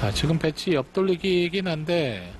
자, 지금 배치 옆돌리기이긴 한데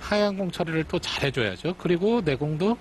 하얀 공 처리를 또 잘해줘야죠. 그리고 내 공도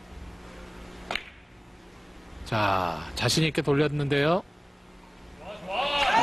자 자신 있게 돌렸는데요.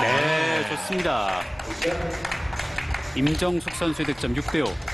네, 좋습니다. 임정숙 선수의 득점 6대5.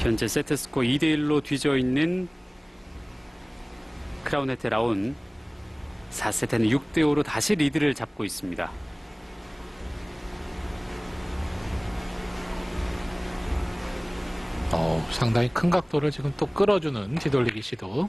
현재 세트스코 2대1로 뒤져 있는 크라운헤테 라운 4세트는 6대5로 다시 리드를 잡고 있습니다. 어, 상당히 큰 각도를 지금 또 끌어주는 뒤돌리기 시도.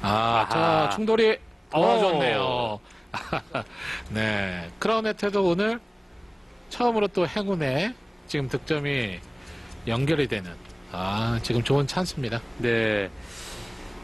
아, 아하. 자 충돌이 도와줬네요. 네, 크라운헤트도 오늘 처음으로 또 행운에 지금 득점이 연결이 되는. 아, 지금 좋은 찬스입니다. 네.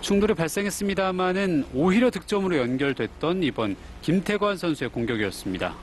충돌이 발생했습니다만은 오히려 득점으로 연결됐던 이번 김태관 선수의 공격이었습니다.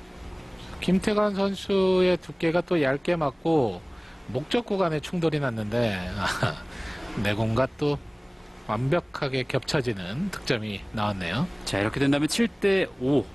김태관 선수의 두께가 또 얇게 맞고 목적 구간에 충돌이 났는데 내공과 또 완벽하게 겹쳐지는 득점이 나왔네요. 자, 이렇게 된다면 7대 5.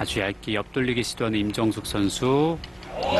아주 얇게 옆돌리기 시도하는 임정숙 선수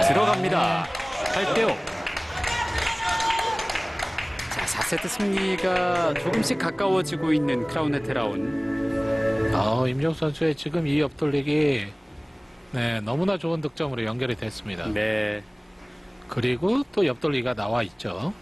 들어갑니다. 8대 5. 자, 4세트 승리가 조금씩 가까워지고 있는 크라운 헤테라운. 어, 임종 선수의 지금 이 옆돌리기 네, 너무나 좋은 득점으로 연결이 됐습니다. 네. 그리고 또 옆돌리기가 나와 있죠.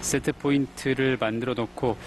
세트 포인트를 만들어 놓고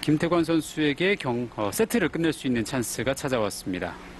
김태관 선수에게 경, 어, 세트를 끝낼 수 있는 찬스가 찾아왔습니다.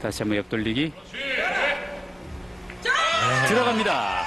다시 한번 옆돌리기. 들어갑니다.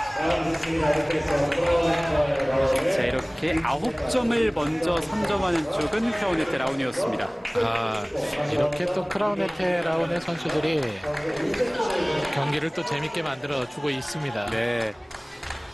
자, 이렇게 아홉 점을 먼저 선점하는 쪽은 크라운헤테 라운이었습니다. 아, 이렇게 또 크라운헤테 라운의 선수들이 경기를 또 재밌게 만들어 주고 있습니다. 네.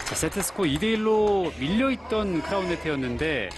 자, 세트스코 2대1로 밀려있던 크라운네트였는데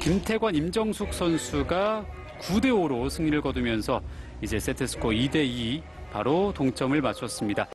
김태관, 임정숙 선수가 9대 5로 승리를 거두면서 이제 세트 스코 2대 2 바로 동점을 맞췄습니다.